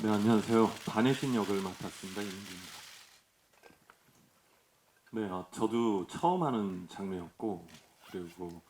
네, 안녕하세요. 반혜신 역을 맡았습니다. 이민기입니다. 네, 아, 저도 처음 하는 장르였고 그리고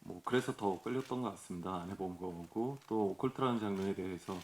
뭐 그래서 더 끌렸던 것 같습니다. 안 해본 거고 또 오컬트라는 장르에 대해서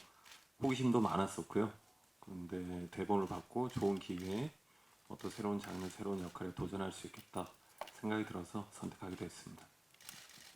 호기심도 많았었고요. 그런데 대본을 받고 좋은 기회에 어떤 새로운 장르, 새로운 역할에 도전할 수 있겠다 생각이 들어서 선택하게 됐습니다.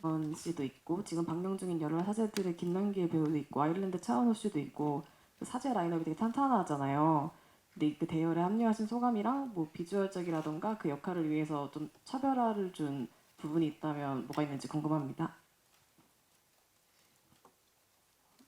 원 씨도 있고 지금 방영 중인 여러 사제들의 김남길 배우도 있고 아일랜드 차은호 씨도 있고 그 사제 라인업이 되게 탄탄하잖아요. 근데 그 대열에 합류하신 소감이랑 뭐 비주얼적이라던가 그 역할을 위해서 좀 차별화를 준 부분이 있다면 뭐가 있는지 궁금합니다.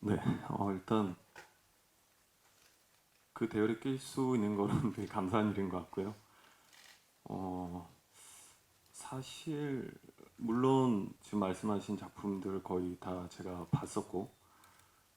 네, 어, 일단 그 대열에 낄 수 있는 거는 되게 감사한 일인 것 같고요. 어, 사실 물론 지금 말씀하신 작품들 거의 다 제가 봤었고,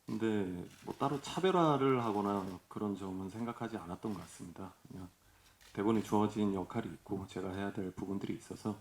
근데 뭐 따로 차별화를 하거나 그런 점은 생각하지 않았던 것 같습니다. 그냥 대본에 주어진 역할이 있고 제가 해야 될 부분들이 있어서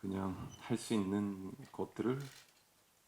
그냥 할 수 있는 것들을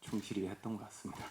충실히 했던 것 같습니다.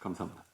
감사합니다.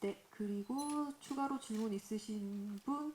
네, 그리고 추가로 질문 있으신 분